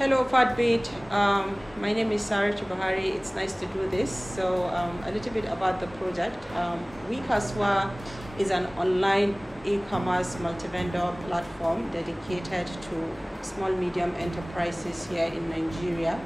Hello, Fatbit. Um, my name is Saratu Buhari. It's nice to do this. So, um, a little bit about the project. Um, Wekasuwa is an online e-commerce multi-vendor platform dedicated to small medium enterprises here in Nigeria.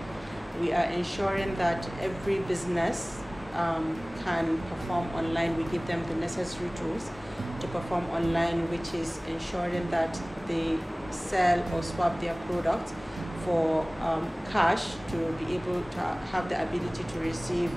We are ensuring that every business um, can perform online. We give them the necessary tools to perform online, which is ensuring that they sell or swap their products for um, cash to be able to have the ability to receive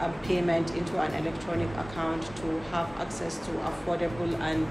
um, payment into an electronic account to have access to affordable and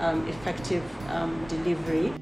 um, effective um, delivery.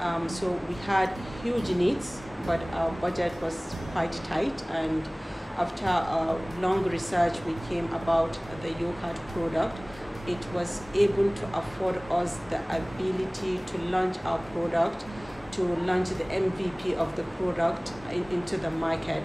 Um, so we had huge needs, but our budget was quite tight and after a long research we came about the Yo!Kart product it was able to afford us the ability to launch our product, to launch the MVP of the product in, into the market.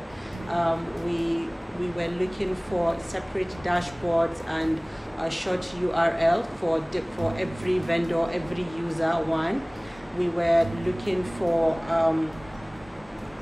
Um, we we were looking for separate dashboards and a short URL for for every vendor, every user one. We were looking for um,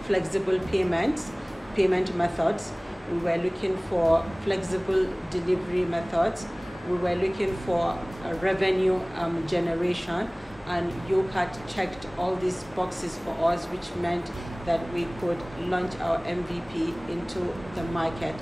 flexible payments, payment methods. We were looking for flexible delivery methods we were looking for revenue um, generation and Yo!Kart checked all these boxes for us, which meant that we could launch our MVP into the market.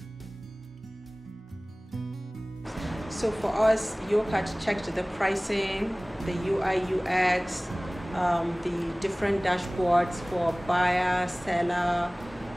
So for us, Yo!Kart checked the pricing, the UI UX, um, the different dashboards for buyer, seller,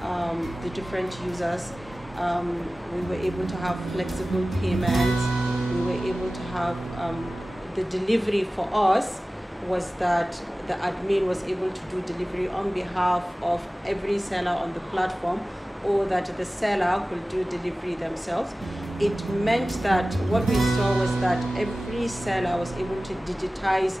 um, the different users. Um, we were able to have flexible payments we were able to have um, the delivery for us was that the admin was able to do delivery on behalf of every seller on the platform or that the seller could do delivery themselves. It meant that what we saw was that every seller was able to digitize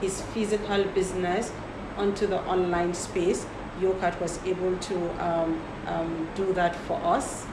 his physical business onto the online space. Yo!Kart was able to um, um, do that for us.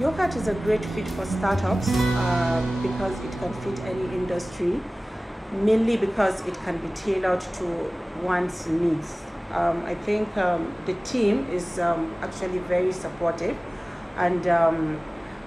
Yo!Kart is a great fit for startups uh, because it can fit any industry, mainly because it can be tailored to one's needs. Um, I think um, the team is um, actually very supportive and um,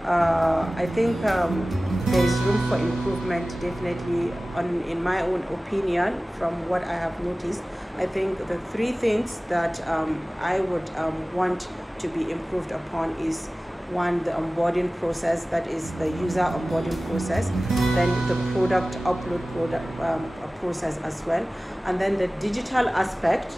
uh, I think um, there is room for improvement definitely on, in my own opinion from what I have noticed. I think the three things that um, I would want to be improved upon is one the onboarding process that is the user onboarding process then the product upload product um, process as well. And then the digital aspect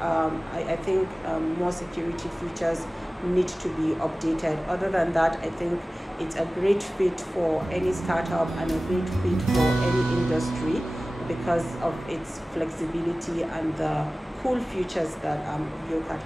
um, I, I, think um, more security features need to be updated. Other than that i think it's a great fit for any startup and a great fit for any industry because of its flexibility and the cool features that um,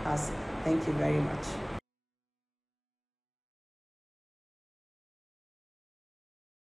has. Thank you very much